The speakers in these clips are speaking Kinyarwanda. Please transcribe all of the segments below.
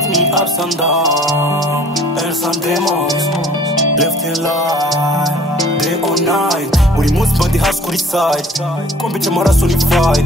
many ups and downs, and some demons, left in line, day or night. Buri munsi mba ndi hasi kuri side, kombe cy'amaraso ni fight.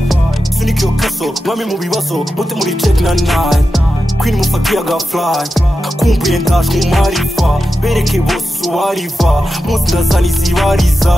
Sunika iyo kaso, mwami mu bibazo, bote muri check na night. Queen mufatiye aga fly, kumbuye ndaje mu marifa, bereke bose uwariva, munsi ndazana izibariza.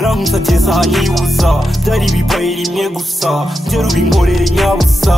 ramusageza ahanyibuza byari bibaye rimwe gusa ngera ubinkorere nyabusa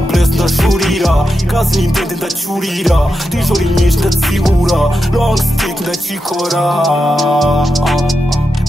biti ya press ndashurira gazi ni ndende ndacyurira nijoro nyinshi ndatsibura long stick ndakikora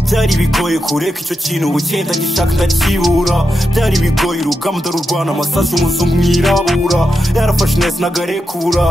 byari bigoye kureka icyo kintu ubu cyenda gishaka ndakibura byari bigoye urugamba ndarurwana amasasu umuzungu mwirabura yarafashe neza nagarekura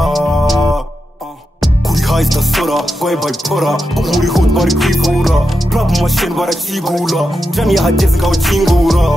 kuri high ndasora baye bayipora ubu muri hood bari kwivura rap mu mashini barakigura jani yahageze ngaho kingura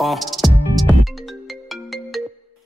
uh.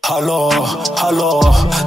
Hello, hello,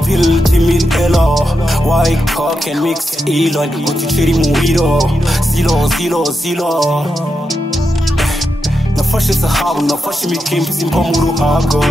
till timin elo. White cock and mix Elon Uticeri muhiro Zilo, zilo, zilo Nafashe zahabu, nafashe imikimbi simba mu ruhago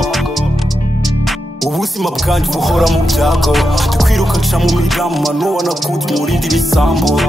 ubuzima bwanjye buhora mu byago. Tukwiruka nca mu miramu mano wanakundi murindi bisambo.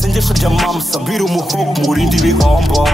Sengesho rya mama sabira umuhogo murindi bihombo.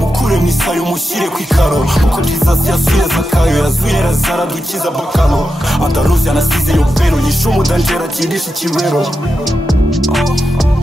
Mukure mu isayo mushyire ku ikaro. Uko jesus yasuye zakayo yazuye razara dukiza bakano andaruzi yanasize yopero yishe umudanjera akirisha ikibero.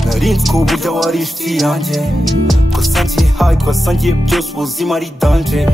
Narinzi ko burya wari inshuti yanjye. Twasangiye hayi twasangiye byose ubuzima ari danje.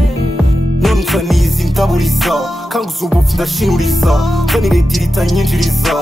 None nsa nizi ndaburiza kanguza ubupfu ndashinuriza. Nzanire dirita nyinjiriza.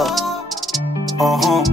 Aha.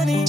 money.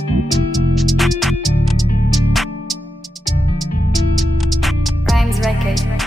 Rhymes Record.